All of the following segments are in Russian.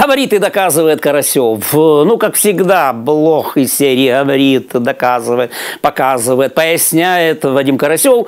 Говорит и доказывает Карасев. Ну, как всегда, блог из серии говорит, доказывает, показывает, поясняет Вадим Карасев.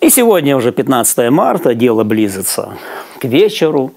И сегодня уже 15 марта, дело близится к вечеру,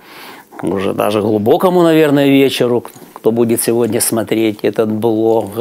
уже даже глубокому, наверное, вечеру, кто будет сегодня смотреть этот блог.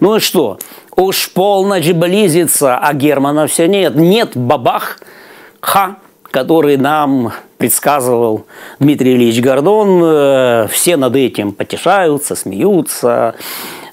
Ну и что? Уж полночь близится, а Германа все нет. Нет, бабах, ха, который нам предсказывал Дмитрий Ильич Гордон. Э, все над этим потешаются, смеются,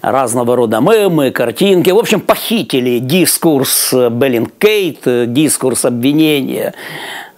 разного рода мемы, картинки. В общем, похитили дискурс Bellingcat, дискурс обвинения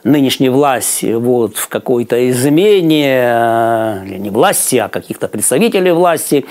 нынешней власти вот, в какой-то измене, э, или не власти, а каких-то представителей власти,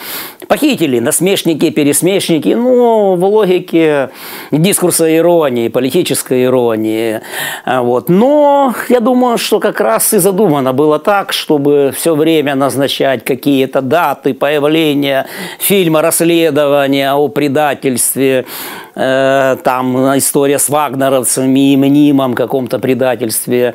похитили насмешники, пересмешники, ну, в логике дискурса иронии, политической иронии. Э, вот. Но я думаю, что как раз и задумано было так, чтобы все время назначать какие-то даты появления фильма расследования о предательстве, э, там история с вагнеровцами и мнимом каком-то предательстве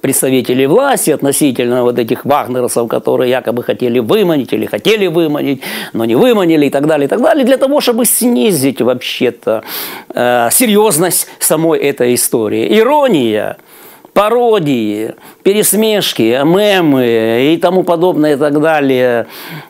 представителей власти относительно вот этих вагнеровцев, которые якобы хотели выманить или хотели выманить, но не выманили и так далее, и так далее, для того, чтобы снизить вообще-то э, серьезность самой этой истории. Ирония – пародии, пересмешки, мемы и тому подобное и так далее,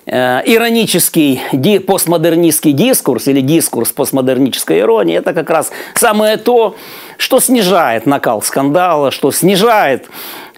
э, иронический постмодернистский дискурс или дискурс постмодернической иронии, это как раз самое то, что снижает накал скандала, что снижает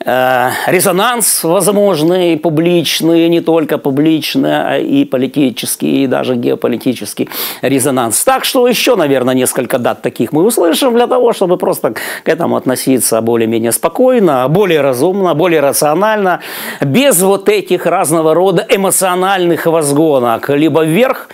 Э, резонанс возможный, публичный, не только публичный, а и политический, и даже геополитический резонанс. Так что еще, наверное, несколько дат таких мы услышим для того, чтобы просто к этому относиться более-менее спокойно, более разумно, более рационально, без вот этих разного рода эмоциональных возгонок, либо вверх,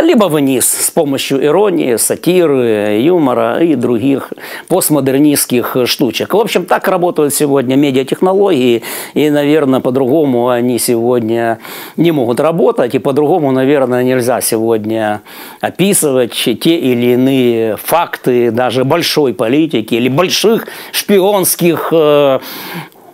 либо вниз с помощью иронии, сатиры, юмора и других постмодернистских штучек. В общем, так работают сегодня медиатехнологии, и, наверное, по-другому они сегодня не могут работать, и по-другому, наверное, нельзя сегодня описывать те или иные факты даже большой политики или больших шпионских э,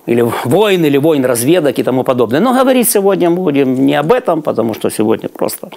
или войн, или войн разведок и тому подобное. Но говорить сегодня будем не об этом, потому что сегодня просто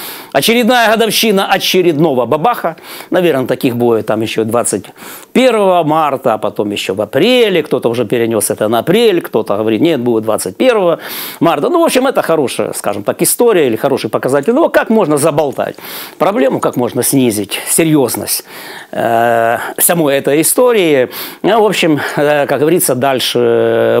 очередная годовщина очередного бабаха. Наверное, таких будет там еще 21 марта, а потом еще в апреле. Кто-то уже перенес это на апрель, кто-то говорит, нет, будет 21 марта. Ну, в общем, это хорошая, скажем так, история или хороший показатель. Ну, как можно заболтать проблему, как можно снизить серьезность э, самой этой истории. Ну, в общем, э, как говорится, дальше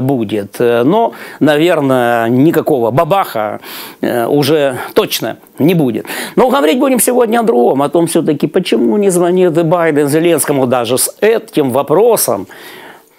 будет. Но, наверное, никакого бабаха э, уже точно не будет. Но говорить будем сегодня о другом, о том все-таки, почему не звонит Байден Зеленскому даже с этим вопросом,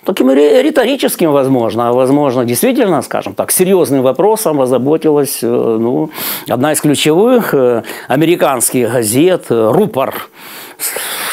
таким риторическим, возможно, а возможно, действительно, скажем так, серьезным вопросом озаботилась э, ну, одна из ключевых э, американских газет «Рупор»,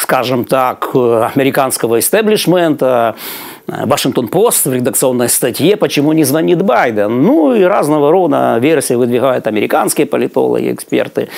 скажем так, американского истеблишмента, Вашингтон-Пост в редакционной статье «Почему не звонит Байден?». Ну и разного рода версии выдвигают американские политологи, эксперты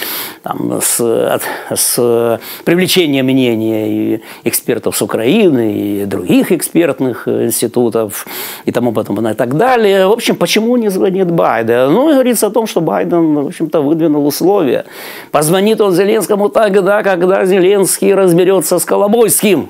там, с, с привлечением мнения и экспертов с Украины и других экспертных институтов и тому подобное и так далее. В общем, почему не звонит Байден? Ну и говорится о том, что Байден, в общем-то, выдвинул условия. Позвонит он Зеленскому тогда, когда Зеленский разберется с Колобойским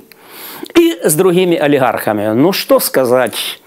и с другими олигархами. Ну что сказать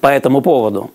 по этому поводу?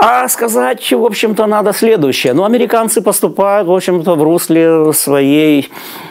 А сказать, в общем-то, надо следующее. Ну, американцы поступают, в общем-то, в русле своей,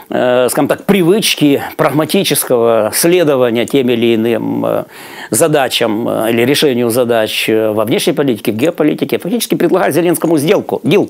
э, скажем так, привычки прагматического следования тем или иным э, задачам э, или решению задач э, во внешней политике, в геополитике. Фактически предлагают Зеленскому сделку, дел.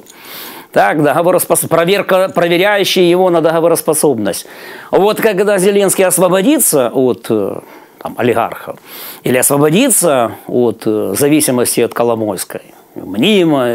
Так, договороспос... проверка, проверяющая его на договороспособность. Вот когда Зеленский освободится от э, там, олигархов или освободится от э, зависимости от Коломойской, мнимо,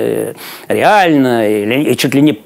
реально, или чуть ли не,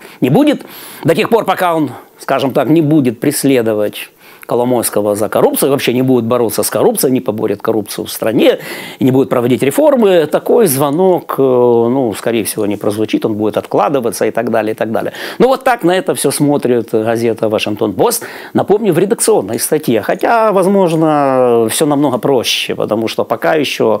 не будет, до тех пор, пока он, скажем так, не будет преследовать Коломойского за коррупцию, вообще не будет бороться с коррупцией, не поборет коррупцию в стране и не будет проводить реформы, такой звонок, э, ну, скорее всего, не прозвучит, он будет откладываться и так далее, и так далее. Ну, вот так на это все смотрит газета «Вашингтон-Пост». Напомню, в редакционной статье. Хотя, возможно, все намного проще, потому что пока еще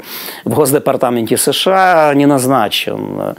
в Госдепартаменте США не назначен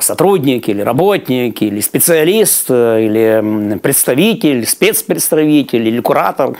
сотрудник или работник, или специалист, э, или представитель, спецпредставитель, или куратор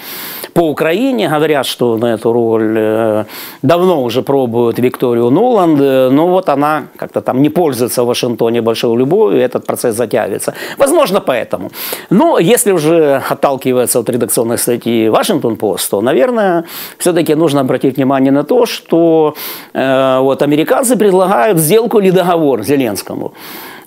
по Украине. Говорят, что на эту роль э, давно уже пробуют Викторию Нуланд, но вот она как-то там не пользуется в Вашингтоне большой любовью, этот процесс затягивается. Возможно, поэтому. Но если уже отталкиваться от редакционной статьи Вашингтон-Пост, то, наверное, все-таки нужно обратить внимание на то, что э, вот американцы предлагают сделку или договор Зеленскому.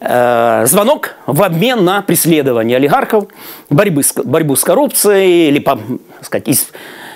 Э, звонок в обмен на преследование олигархов, борьбы с, борьбу с коррупцией или, по, сказать, из,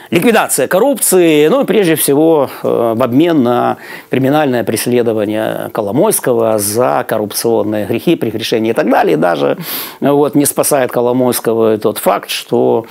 ликвидация коррупции, ну и прежде всего э, в обмен на криминальное преследование Коломойского за коррупционные грехи, прегрешения и так далее. Даже вот, не спасает Коломойского тот факт, что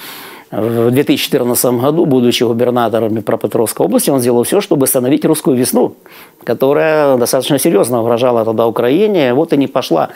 в 2014 году, будучи губернатором Днепропетровской области, он сделал все, чтобы остановить русскую весну, которая достаточно серьезно угрожала тогда Украине, вот и не пошла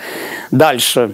дальше.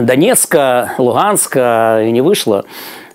Донецка, Луганска и не вышла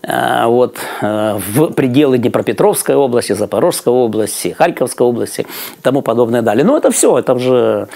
а, вот, э, в пределы Днепропетровской области, Запорожской области, Харьковской области и тому подобное далее. Но это все, это уже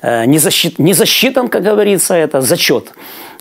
э, не, защит, не засчитан, как говорится, это зачет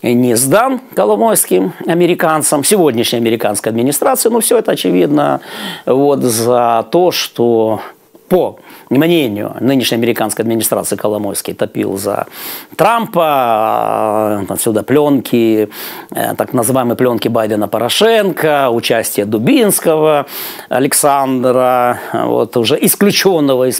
не сдан коломойским американцам, сегодняшней американской администрации, но все это очевидно вот за то, что по мнению нынешней американской администрации Коломойский топил за Трампа, э, отсюда пленки, э, так называемые пленки Байдена-Порошенко, участие Дубинского Александра, вот уже исключенного из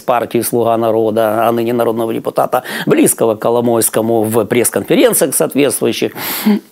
партии «Слуга народа», а ныне народного депутата, близкого к Коломойскому в пресс-конференциях соответствующих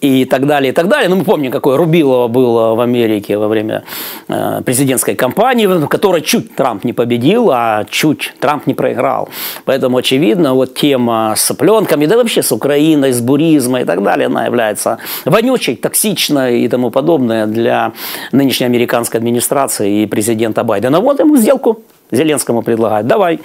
и так далее, и так далее. Ну, мы помним, какое Рубилово было в Америке во время э, президентской кампании, в которой чуть Трамп не победил, а чуть Трамп не проиграл. Поэтому, очевидно, вот тема с пленками, да вообще с Украиной, с буризмом и так далее, она является вонючей, токсичной и тому подобное для нынешней американской администрации и президента Байдена. Вот ему сделку Зеленскому предлагают. Давай,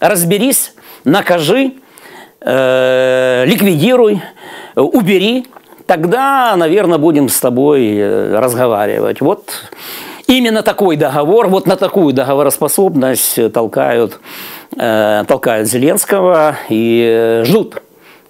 разберись, накажи, э, ликвидируй, убери, тогда, наверное, будем с тобой э, разговаривать. Вот Именно такой договор, вот на такую договороспособность толкают, э, толкают Зеленского и ждут.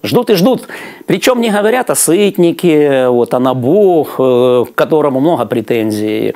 Ждут и ждут. Причем не говорят о сытнике, вот, о Набух, э, к которому много претензий,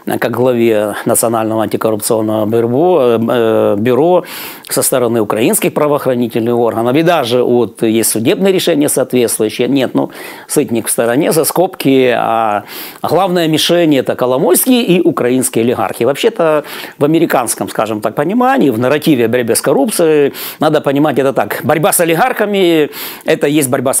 как главе Национального антикоррупционного бюро, э, бюро со стороны украинских правоохранительных органов. И даже вот есть судебные решения соответствующие. Нет, ну, Сытник в стороне, за скобки, а главная мишень – это Коломойские и украинские олигархи. Вообще-то в американском, скажем так, понимании, в нарративе борьбы с коррупцией, надо понимать это так. Борьба с олигархами – это есть борьба с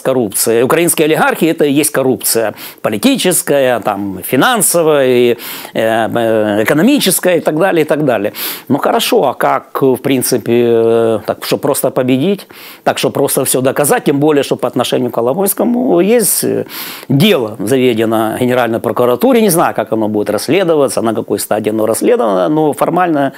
коррупцией коррупция. Украинские олигархи – это и есть коррупция. Политическая, там, финансовая, э, экономическая и так далее, и так далее. Ну хорошо, а как, в принципе, э, так, что просто победить, так, что просто все доказать, тем более, что по отношению к Коломойскому есть э, дело заведено Генеральной прокуратуре, не знаю, как оно будет расследоваться, на какой стадии оно расследовано, но формально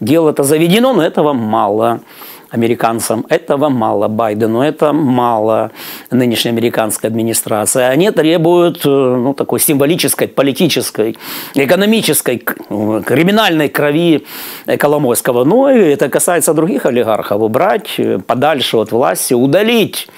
дело это заведено, но этого мало американцам. Этого мало Байдену, это мало нынешней американской администрации. Они требуют э, ну, такой символической, политической, экономической, криминальной крови Коломойского. Ну и это касается других олигархов. Убрать подальше от власти, удалить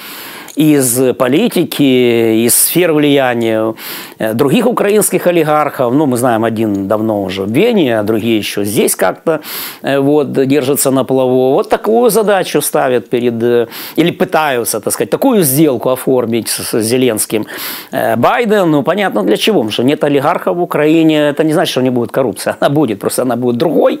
из политики, из сфер влияния э, других украинских олигархов. Ну, мы знаем, один давно уже в Вене, а другие еще здесь как-то э, вот, держатся на плаву. Вот такую задачу ставят перед, э, или пытаются, так сказать, такую сделку оформить с Зеленским Байден. Ну, понятно для чего, потому что нет олигархов в Украине, это не значит, что не будет коррупции. Она будет, просто она будет другой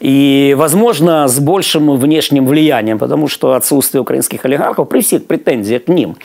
и, возможно, с большим внешним влиянием, потому что отсутствие украинских олигархов при всех претензиях к ним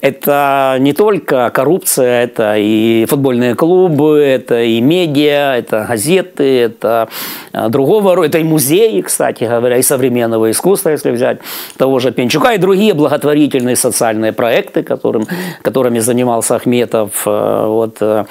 Это не только коррупция, это и футбольные клубы, это и медиа, это газеты, это а, другого рода, это и музеи, кстати говоря, и современного искусства, если взять того же Пенчука, и другие благотворительные социальные проекты, которым, которыми занимался Ахметов, э, вот, э,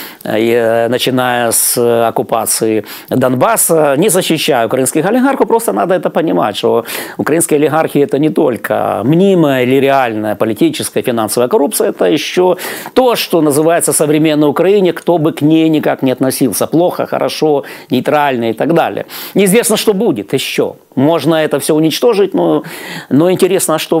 и, начиная с оккупации Донбасса. Не защищаю украинских олигархов, просто надо это понимать, что украинские олигархи это не только мнимая или реальная политическая, финансовая финансовая коррупция – это еще то, что называется современной Украине, кто бы к ней никак не относился. Плохо, хорошо, нейтрально и так далее. Неизвестно, что будет еще. Можно это все уничтожить, но, но интересно, а что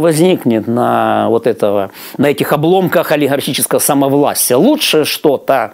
возникнет на, вот этого, на этих обломках олигархического самовластия. Лучшее что-то,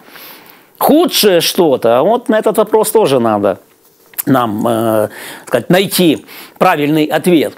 худшее что-то. Вот на этот вопрос тоже надо нам э, сказать, найти правильный ответ.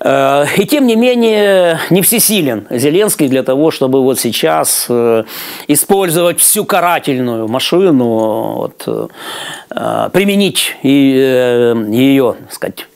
Э, и тем не менее, не всесилен Зеленский для того, чтобы вот сейчас э, использовать всю карательную машину, вот, э, применить и, э, ее, сказать,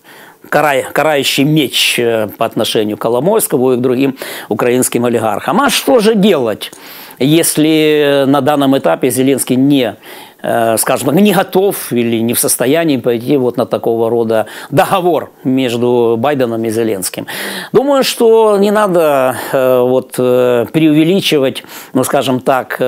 карай, карающий меч э, по отношению к Коломойскому и к другим украинским олигархам. А что же делать, если на данном этапе Зеленский не скажем так, не готов или не в состоянии пойти вот на такого рода договор между Байденом и Зеленским. Думаю, что не надо э, вот э, преувеличивать, ну, скажем так,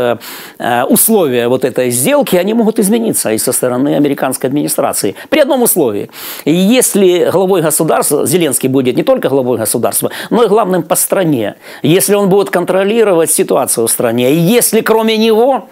условия вот этой сделки, они могут измениться и со стороны американской администрации. При одном условии. Если главой государства, Зеленский будет не только главой государства, но и главным по стране, если он будет контролировать ситуацию в стране, и если кроме него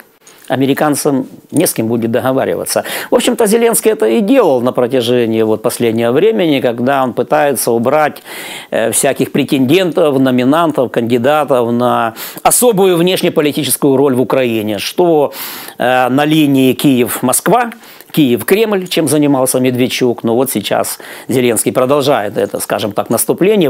американцам не с кем будет договариваться. В общем-то, Зеленский это и делал на протяжении вот последнего времени, когда он пытается убрать э, всяких претендентов, номинантов, кандидатов на особую внешнеполитическую роль в Украине, что э, на линии Киев-Москва, Киев-Кремль, чем занимался Медведчук. Но вот сейчас Зеленский продолжает это, скажем так, наступление,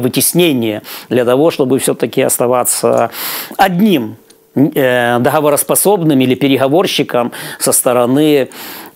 вытеснение для того, чтобы все-таки оставаться одним договороспособным или переговорщиком со стороны Э,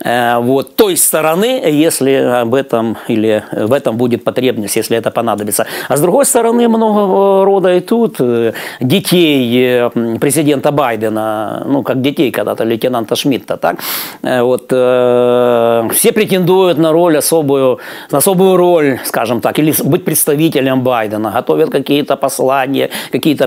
вот, той стороны, если об этом или в этом будет потребность, если это понадобится. А с другой стороны, много рода и тут э, детей э, президента Байдена, ну, как детей когда-то лейтенанта Шмидта, так, вот, все претендуют на роль особую, на особую роль, скажем так, или быть представителем Байдена, готовят какие-то послания, какие-то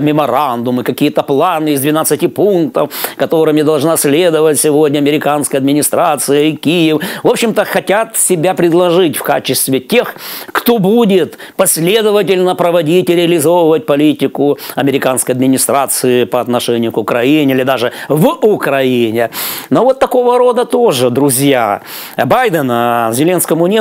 меморандумы, какие-то планы из 12 пунктов, которыми должна следовать сегодня американская администрация, и Киев. В общем-то, хотят себя предложить в качестве тех, кто будет последовательно проводить и реализовывать политику американской администрации по отношению к Украине или даже в Украине. Но вот такого рода тоже, друзья, Байдена Зеленскому не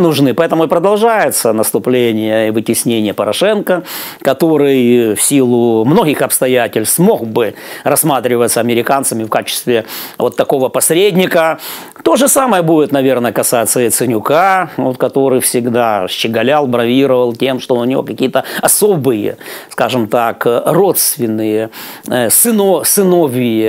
нужны, поэтому и продолжается наступление и вытеснение Порошенко, который в силу многих обстоятельств мог бы рассматриваться американцами в качестве вот такого посредника. То же самое самое будет, наверное, касаться Яценюка, вот, который всегда щеголял, бравировал тем, что у него какие-то особые, скажем так, родственные, э, сыно, сыновьи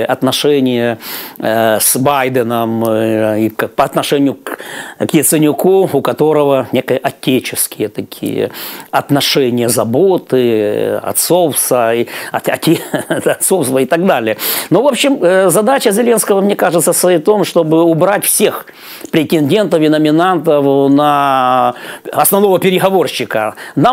отношения э, с Байденом э, и по отношению к, к Яценюку, у которого некие отеческие такие отношения, заботы, отцовства, и, от, от, отцовства и так далее. Но, в общем, задача Зеленского, мне кажется, состоит в том, чтобы убрать всех претендентов и номинантов на основного переговорщика на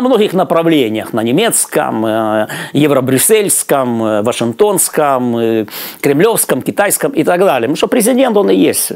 многих направлениях, на немецком, э, евробрюссельском, э, вашингтонском, э, кремлевском, китайском и так далее. Потому что президент, он и есть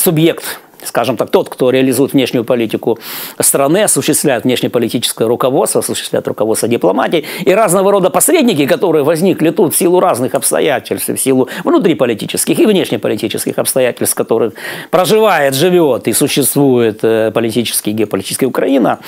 субъект скажем так, тот, кто реализует внешнюю политику страны, осуществляет внешнеполитическое руководство, осуществляет руководство дипломатии, и разного рода посредники, которые возникли тут в силу разных обстоятельств, в силу внутриполитических и внешнеполитических обстоятельств, которых проживает, живет и существует э, политический и геополитический Украина,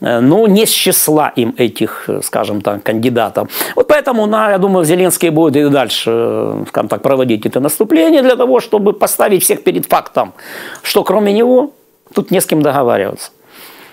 э, ну, не с числа им этих, скажем так, кандидатов. Вот поэтому, на, я думаю, Зеленский будет и дальше, э, скажем так, проводить это наступление для того, чтобы поставить всех перед фактом, что кроме него тут не с кем договариваться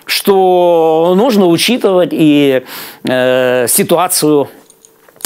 что нужно учитывать и э, ситуацию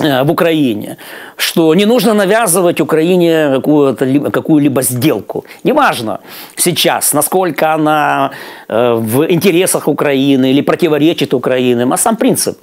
Э, в Украине, что не нужно навязывать Украине какую-то, какую-либо сделку. Неважно сейчас, насколько она э, в интересах Украины или противоречит Украине, а сам принцип.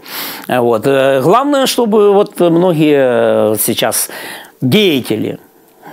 Вот. Э, главное, чтобы вот многие сейчас деятели,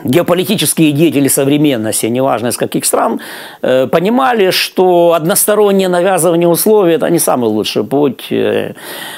геополитические деятели современности, неважно из каких стран, э, понимали, что одностороннее навязывание условий – это не самый лучший путь э,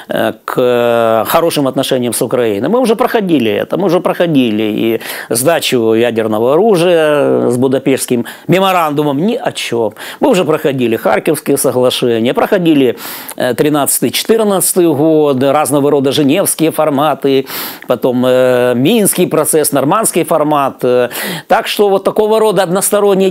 э, к хорошим отношениям с Украиной. Мы уже проходили это, мы уже проходили и сдачу ядерного оружия с Будапештским меморандумом ни о чем. Мы уже проходили Харьковские соглашения, проходили 13-14 год, разного рода женевские форматы, потом Минский процесс, Нормандский формат, формат. Э, так что вот такого рода односторонние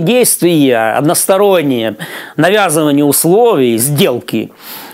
действия, одностороннее навязывание условий, сделки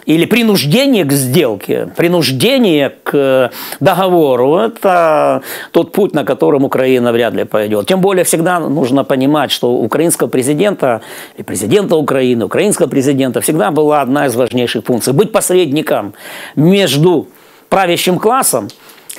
или принуждение к сделке, принуждение к договору, это тот путь, на котором Украина вряд ли пойдет. Тем более всегда нужно понимать, что украинского президента и президента Украины, украинского президента всегда была одна из важнейших функций – быть посредником между правящим классом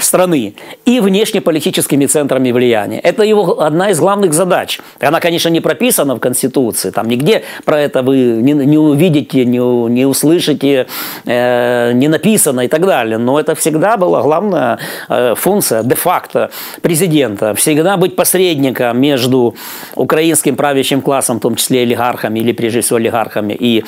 страны и внешнеполитическими центрами влияния. Это его одна из главных задач. Она, конечно, не прописана в Конституции, там нигде про это вы не, не увидите, не, не услышите, э, не написано и так далее. Но это всегда была главная э, функция де-факто президента. Всегда быть посредником между украинским правящим классом, в том числе олигархами или прежде всего олигархами, и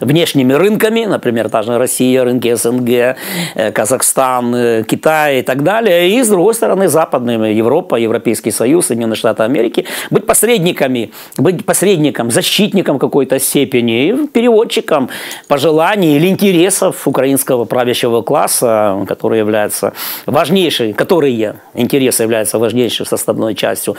внешними рынками, например, та же Россия, рынки СНГ, э, Казахстан, э, Китай и так далее далее. И, с другой стороны, западная Европа, Европейский Союз, Соединенные Штаты Америки, быть посредниками, быть посредником, защитником какой-то степени, переводчиком пожеланий или интересов украинского правящего класса, который является важнейшей, которые интересы являются важнейшей составной частью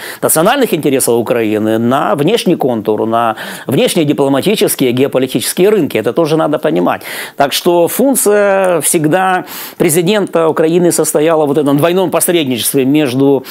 национальных интересов Украины на внешний контур, на внешние дипломатические, геополитические рынки. Это тоже надо понимать. Так что функция всегда президента Украины состояла вот этом двойном посредничестве между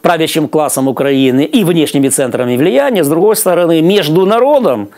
правящим классом Украины и внешними центрами влияния, с другой стороны, между народом,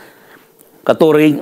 который,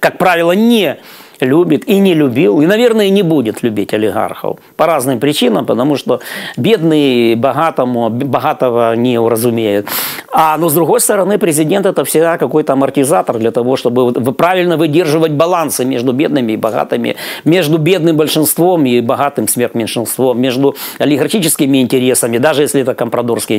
как правило, не любит и не любил, и, наверное, не будет любить олигархов. По разным причинам, потому что бедные богатому, богатого не уразумеют. А, но, с другой стороны, президент – это всегда какой-то амортизатор для того, чтобы правильно выдерживать балансы между бедными и богатыми, между бедным большинством и богатым сверхменьшинством, между олигархическими интересами, даже если это компрадорские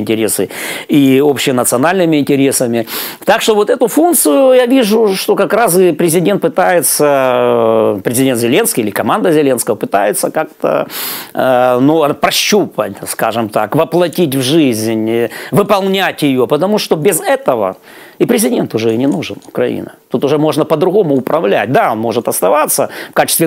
интересы, и общенациональными интересами. Так что вот эту функцию я вижу, что как раз и президент пытается президент Зеленский или команда Зеленского пытается как-то э, ну, прощупать, скажем так, воплотить в жизнь, выполнять ее, потому что без этого и президент уже не нужен, Украина. Тут уже можно по-другому управлять. Да, он может оставаться в качестве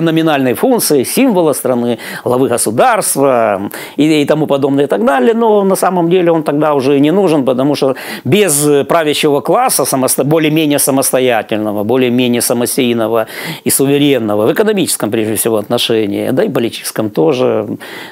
номинальной функции, символа страны, главы государства и, и тому подобное и так далее, но на самом деле он тогда уже не нужен, потому что без правящего класса, самосто... более-менее самостоятельного, более-менее самосеянного и суверенного, в экономическом прежде всего отношении, да и политическом тоже,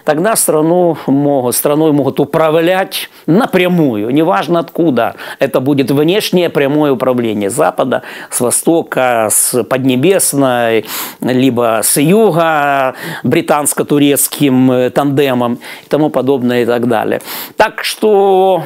тогда страну могут, страной могут управлять напрямую, неважно откуда. Это будет внешнее прямое управление Запада, с Востока, с Поднебесной, либо с Юга британско-турецким э, тандемом и тому подобное и так далее. Так что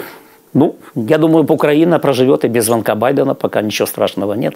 ну, я думаю, Украина проживет и без звонка Байдена, пока ничего страшного нет.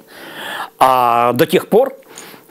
А до тех пор,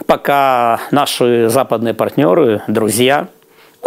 пока наши западные партнеры, друзья,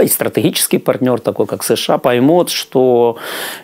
и стратегический партнер, такой как США, поймут, что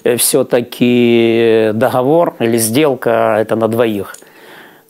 э, все-таки договор или сделка – это на двоих.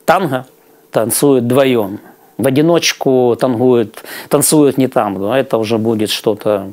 Танго танцует вдвоем. В одиночку тангует, танцуют не танго, это уже будет что-то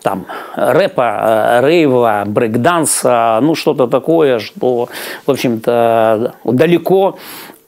там рэпа, э, рейва, брейкданса, ну что-то такое, что, в общем-то, далеко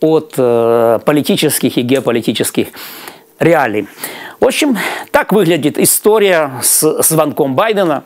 от э, политических и геополитических реалий. В общем, так выглядит история с звонком Байдена.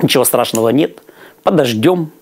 Ничего страшного нет. Подождем.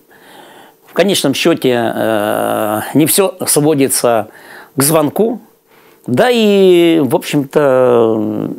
В конечном счете э, не все сводится к звонку. Да и, в общем-то,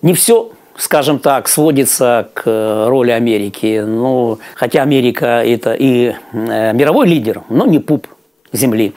не все скажем так, сводится к роли Америки. Ну, хотя Америка это и э, мировой лидер, но не пуп Земли.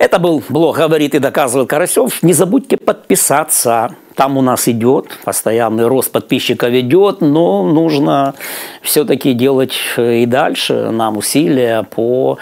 Это был блог «Говорит и доказывает Карасев». Не забудьте подписаться. Там у нас идет, постоянный рост подписчиков идет, но нужно все-таки делать и дальше нам усилия по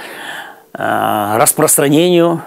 э, распространению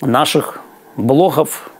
наших блогов,